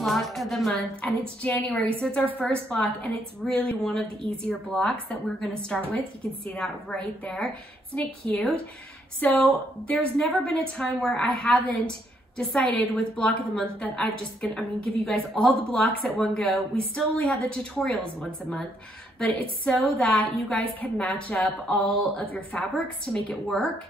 block of the month and it's January, so it's our first block and it's really one of the easier blocks that we're gonna start with. You can see that right there. Isn't it cute? So there's never been a time where I haven't decided with block of the month that I'm just gonna, I'm gonna give you guys all the blocks at one go. We still only have the tutorials once a month, but it's so that you guys can match up all of your fabrics to make it work.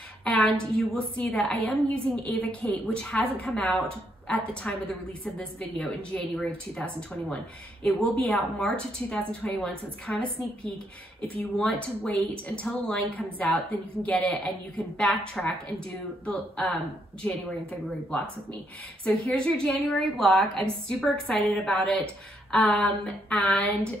And you will see that I am using Ava Kate, which hasn't come out at the time of the release of this video in January of 2021. It will be out March of 2021, so it's kind of a sneak peek. If you want to wait until the line comes out, then you can get it and you can backtrack and do the um, January and February blocks with me. So here's your January block. I'm super excited about it. Um, and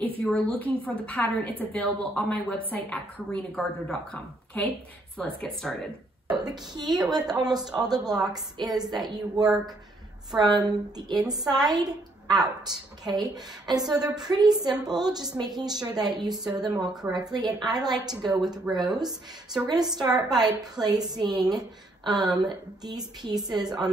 if you are looking for the pattern, it's available on my website at carinagardner.com. Okay, so let's get started. The key with almost all the blocks is that you work from the inside out, okay? And so they're pretty simple, just making sure that you sew them all correctly. And I like to go with rows. So we're gonna start by placing um, these pieces on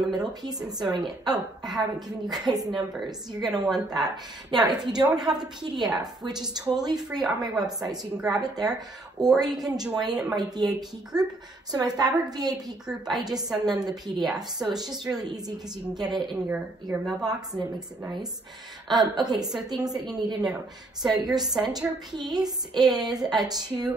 the middle piece and sewing it. Oh, I haven't given you guys numbers. You're gonna want that. Now, if you don't have the PDF, which is totally free on my website, so you can grab it there, or you can join my VIP group. So my fabric VIP group, I just send them the PDF. So it's just really easy because you can get it in your, your mailbox and it makes it nice. Um, okay, so things that you need to know. So your center piece is a two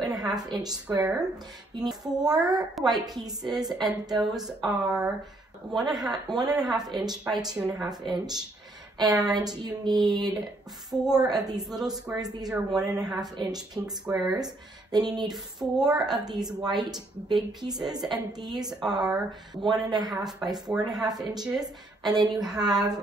and a half inch square. You need four white pieces those are one and a half, one and a half inch by two and a half inch and you need four of these little squares. These are one and a half inch pink squares. Then you need four of these white big pieces and these are one and a half by four and a half inches. And then you have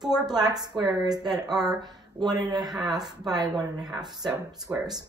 four black squares that are one and a half by one and a half, so squares.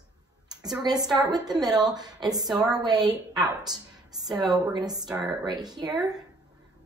So we're gonna start with the middle and sew our way out. So we're gonna start right here.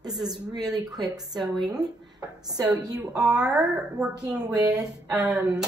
This is really quick sewing. So you are working with um,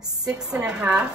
six and a half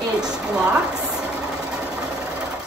inch blocks.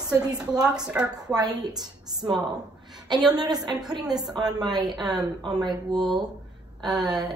So these blocks are quite small. And you'll notice I'm putting this on my, um, on my wool uh,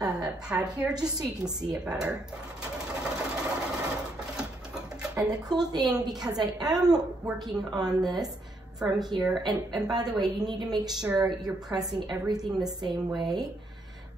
uh, pad here, just so you can see it better. And the cool thing, because I am working on this from here, and, and by the way, you need to make sure you're pressing everything the same way.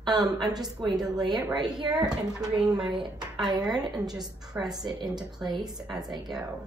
Um, I'm just going to lay it right here and bring my iron and just press it into place as I go.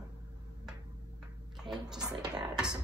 Okay, just like that.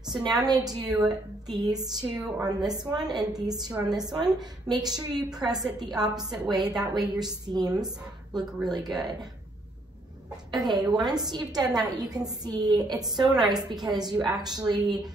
So now I'm gonna do these two on this one and these two on this one. Make sure you press it the opposite way, that way your seams look really good. Okay, once you've done that, you can see it's so nice because you actually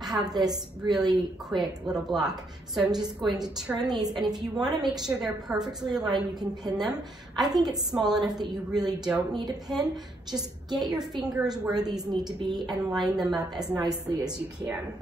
have this really quick little block. So I'm just going to turn these, and if you wanna make sure they're perfectly aligned, you can pin them. I think it's small enough that you really don't need a pin. Just get your fingers where these need to be and line them up as nicely as you can.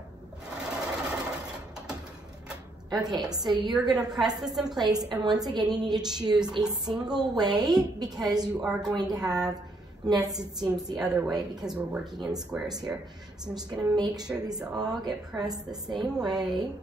Okay, so you're gonna press this in place, and once again, you need to choose a single way because you are going to have nested seams the other way because we're working in squares here. So I'm just gonna make sure these all get pressed the same way.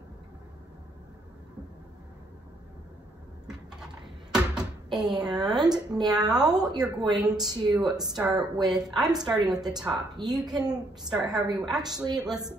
And now you're going to start with, I'm starting with the top. You can start however you, actually, let's,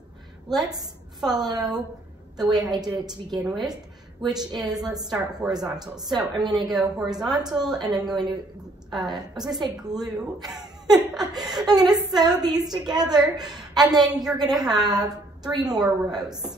let's follow the way I did it to begin with, which is let's start horizontal. So I'm gonna go horizontal and I'm going to uh, I was gonna say glue. I'm gonna sew these together and then you're gonna have three more rows.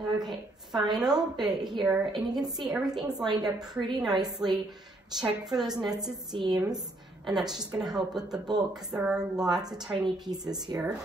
Okay, final bit here, and you can see everything's lined up pretty nicely. Check for those nested seams, and that's just gonna help with the bulk because there are lots of tiny pieces here.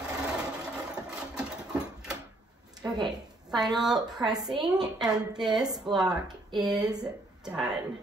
Okay, final pressing, and this block is done.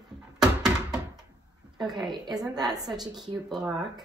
Okay, isn't that such a cute block?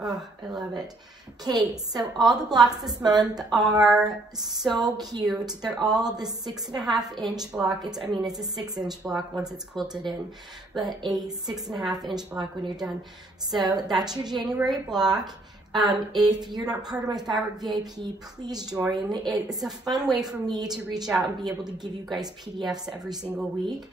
Oh, I love it. Okay, so all the blocks this month are so cute. They're all the six and a half inch block. It's, I mean, it's a six inch block once it's quilted in, but a six and a half inch block when you're done. So that's your January block. Um, if you're not part of my Fabric VIP, please join. It's a fun way for me to reach out and be able to give you guys PDFs every single week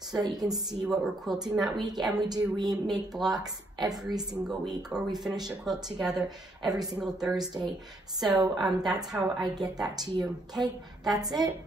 so that you can see what we're quilting that week. And we do, we make blocks every single week or we finish a quilt together every single Thursday. So um, that's how I get that to you. Okay, that's it.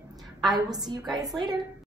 I will see you guys later.